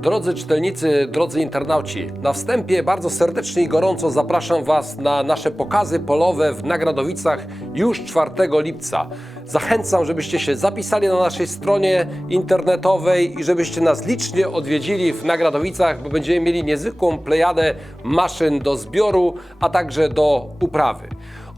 Drodzy czytelnicy, drodzy internauci, na wstępie bardzo serdecznie i gorąco zapraszam Was na nasze pokazy polowe w Nagradowicach już 4 lipca. Zachęcam, żebyście się zapisali na naszej stronie internetowej i żebyście nas licznie odwiedzili w Nagradowicach, bo będziemy mieli niezwykłą plejadę maszyn do zbioru, a także do uprawy.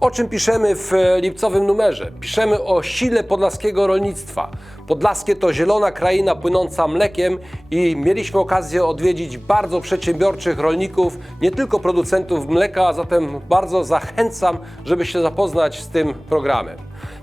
O czym piszemy w lipcowym numerze? Piszemy o sile podlaskiego rolnictwa. Podlaskie to zielona kraina płynąca mlekiem i mieliśmy okazję odwiedzić bardzo przedsiębiorczych rolników, nie tylko producentów mleka, a zatem bardzo zachęcam, żeby się zapoznać z tym programem.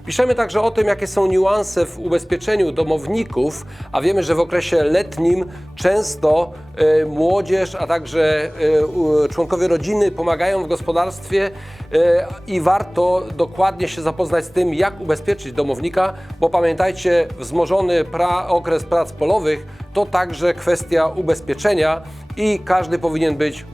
Piszemy także o tym, jakie są niuanse w ubezpieczeniu domowników, a wiemy, że w okresie letnim często e, młodzież, a także u- członkowie rodziny pomagają w gospodarstwie e, i warto dokładnie się zapoznać z tym, jak ubezpieczyć domownika, bo pamiętajcie, wzmożony pra- okres prac polowych to także kwestia ubezpieczenia i każdy powinien być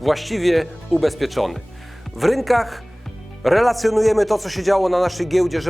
właściwie ubezpieczony. W rynkach Relacjonujemy to, co się działo na naszej giełdzie e,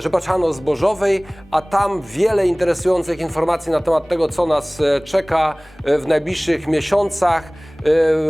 rzepaczano-zbożowej, a tam wiele interesujących informacji na temat tego, co nas e, czeka e, w najbliższych miesiącach.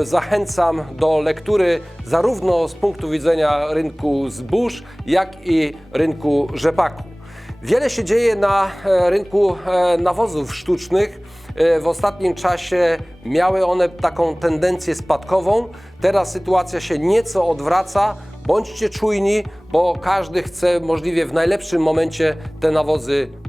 Zachęcam do lektury zarówno z punktu widzenia rynku zbóż, jak i rynku rzepaku. Wiele się dzieje na e, rynku e, nawozów sztucznych. E, W ostatnim czasie miały one taką tendencję spadkową. Teraz sytuacja się nieco odwraca. Bądźcie czujni, bo każdy chce możliwie w najlepszym momencie te nawozy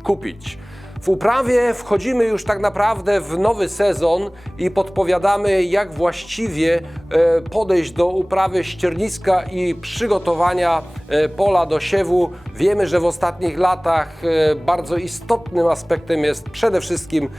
kupić. W uprawie wchodzimy już tak naprawdę w nowy sezon i podpowiadamy, jak właściwie e, podejść do uprawy ścierniska i przygotowania e, pola do siewu. Wiemy, że w ostatnich latach e, bardzo istotnym aspektem jest przede wszystkim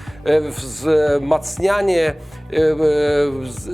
wzmacnianie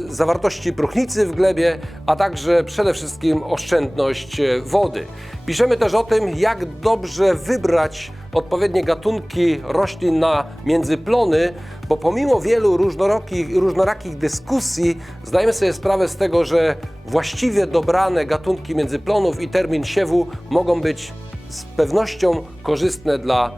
zawartości próchnicy w glebie, a także przede wszystkim oszczędność wody. Piszemy też o tym, jak dobrze wybrać odpowiednie gatunki roślin na międzyplony, bo pomimo wielu różnorakich, różnorakich dyskusji zdajemy sobie sprawę z tego, że właściwie dobrane gatunki międzyplonów i termin siewu mogą być z pewnością korzystne dla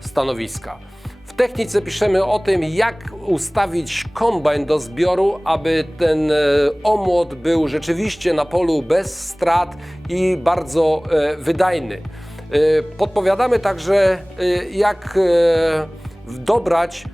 stanowiska. W technice piszemy o tym, jak ustawić kombajn do zbioru, aby ten e, omłot był rzeczywiście na polu bez strat i bardzo e, wydajny. E, Podpowiadamy także, e, jak e, dobrać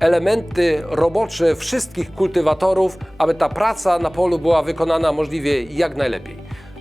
elementy robocze wszystkich kultywatorów, aby ta praca na polu była wykonana możliwie jak najlepiej.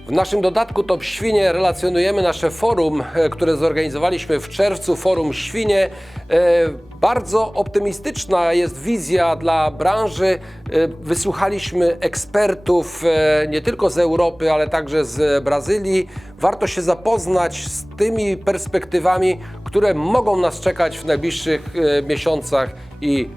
W naszym dodatku Top Świnie relacjonujemy nasze forum, e, które zorganizowaliśmy w czerwcu, forum Świnie. E, Bardzo optymistyczna jest wizja dla branży. E, Wysłuchaliśmy ekspertów nie tylko z Europy, ale także z Brazylii. Warto się zapoznać z tymi perspektywami, które mogą nas czekać w najbliższych miesiącach i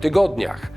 tygodniach.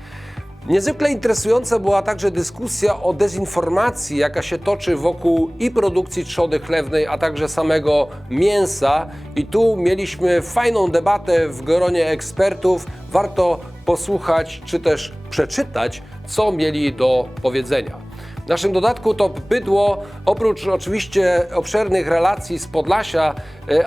Niezwykle interesująca była także dyskusja o dezinformacji, jaka się toczy wokół i produkcji trzody chlewnej, a także samego mięsa. I tu mieliśmy fajną debatę w gronie ekspertów. Warto posłuchać czy też przeczytać, co mieli do powiedzenia. W naszym dodatku to bydło, oprócz oczywiście obszernych relacji z Podlasia, e,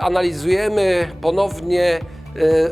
analizujemy ponownie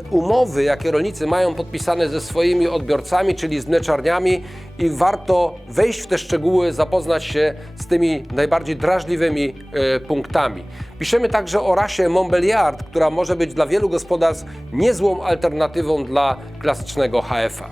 umowy, jakie rolnicy mają podpisane ze swoimi odbiorcami, czyli z mleczarniami i warto wejść w te szczegóły, zapoznać się z tymi najbardziej drażliwymi e, punktami. Piszemy także o rasie Montbéliard, która może być dla wielu gospodarstw niezłą alternatywą dla klasycznego HF-a.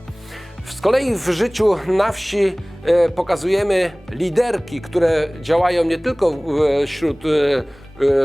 Z kolei w życiu na wsi e, pokazujemy liderki, które działają nie tylko e, wśród e, e,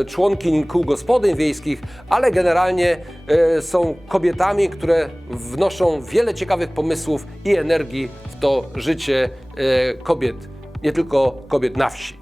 członkiń kół gospodyń wiejskich, ale generalnie e, są kobietami, które wnoszą wiele ciekawych pomysłów i energii w to życie e, kobiet, nie tylko kobiet na wsi.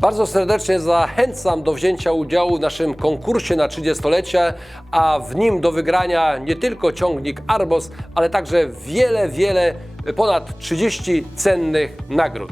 Bardzo serdecznie zachęcam do wzięcia udziału w naszym konkursie na 30-lecie, a w nim do wygrania nie tylko ciągnik Arbos, ale także wiele, wiele, ponad 30 cennych nagród.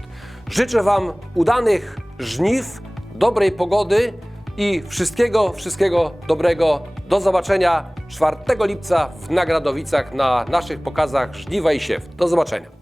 Życzę Wam udanych żniw, dobrej pogody i wszystkiego, wszystkiego dobrego. Do zobaczenia 4 lipca w Nagradowicach na naszych pokazach Żniwa i Siew. Do zobaczenia.